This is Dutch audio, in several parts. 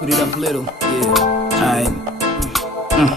Put it up little. Yeah. Mm.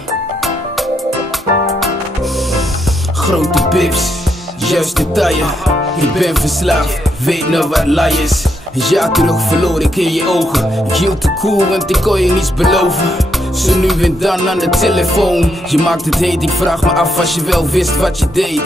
Grote bips, juist de taille. Ik ben verslaafd, weet nou wat laai is. Een jaar terug verloor ik in je ogen. Ik hield te cool, want ik kon je niets beloven. Zo nu en dan aan de telefoon. Je maakt het heet, ik vraag me af als je wel wist wat je deed.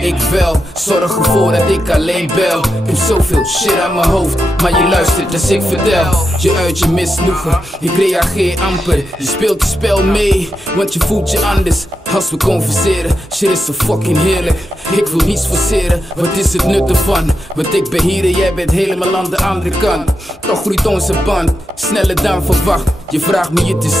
Ik wel, zorg ervoor dat ik alleen bel. Ik heb zoveel shit aan mijn hoofd, maar je luistert als ik vertel. Je uit je misnoegen, ik reageer amper. Je speelt het spel mee, want je voelt je anders. Als we converseren, shit is zo fucking heerlijk. Ik wil niets forceren, wat is het nut ervan? Want ik ben hier en jij bent helemaal aan de andere kant. Toch groeit onze band, sneller dan verwacht. Je vraagt me je te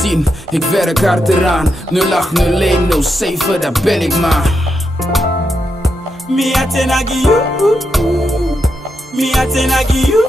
zien, ik werk hard eraan. 0801 07, daar ben ik maar. Me a tenagi you, me a tenagi you,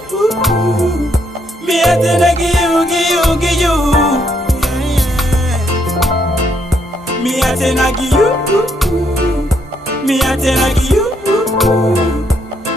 me a tenagi you, gi you, gi you. Me a tenagi you, me a tenagi you,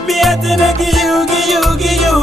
me a tenagi you, gi you, gi you.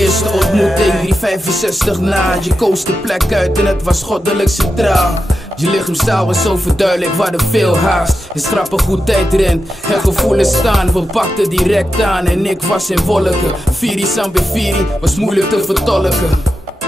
Eerste ontmoeting, 365 na. Je koos de plek uit en het was goddelijk centraal. Je lichaamstaal was zo verduidelijk, we hadden veel haast. Is grappig hoe tijd rent en gevoelens staan. We pakten direct aan en ik was in wolken. Viri Sambefiri was moeilijk te vertolken.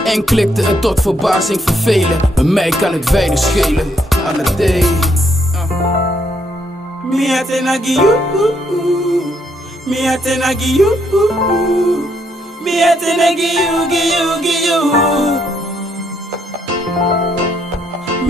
En klikte het tot verbazing vervelen. Bij mij kan het weinig schelen. Aan het day. Me a tenagi you, me a tenagi you, me a tenagi you, you, you.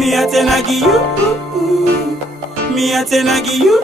Me a tenagi you, me a tenagi you,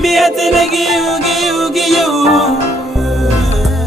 me a tenagi you, gi you, gi you.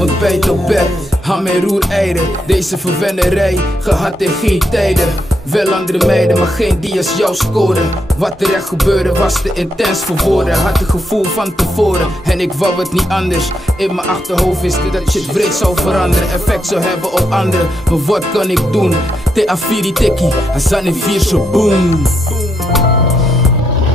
Ontbijt op bed, ham en roereieren. Deze verwennerij, gehad in geen tijden. Wel andere meiden, maar geen die als jou scoren. Wat er echt gebeurde was te intens voor woorden. Had een gevoel van tevoren en ik wou het niet anders. In mijn achterhoofd wist ik dat shit breed zou veranderen. Effect zou hebben op anderen. Maar wat kan ik doen? Te afiri teki, azan in vier zo boom.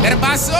Herbaso,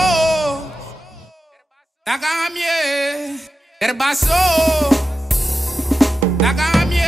Tagamie, Tagamie.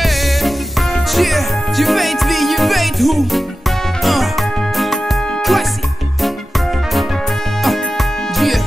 Yeah, je weet wie, je weet hoe. Uh. Yeah.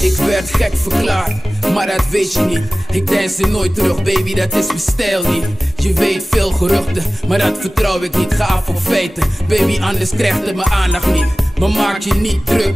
Ik werd gek verklaard, maar dat weet je niet. Ik dans er nooit terug, baby, dat is mijn stijl niet. Je weet veel geruchten, maar dat vertrouw ik niet. Ga af op feiten, baby, anders krijgt het mijn aandacht niet. Maar maak je niet druk,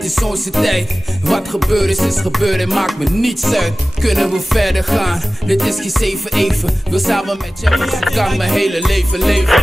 dit is onze tijd. Wat gebeurd is, is gebeurd en maakt me niets uit. Kunnen we verder gaan? Dit is geen zeven even. Wil samen met je, dus ik kan mijn hele leven leven.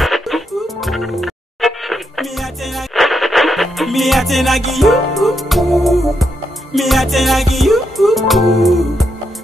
Me a tenagi, me a tenagi you, me a tenagi you,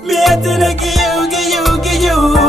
me a tenagi you, you.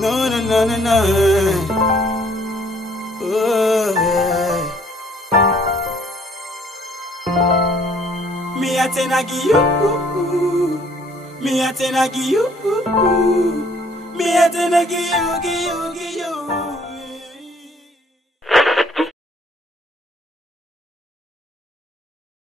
No, no, no, no, no. Oh, yeah. Me a tenagi you, me a tenagi you, me a tenagi you, gi you, gi you.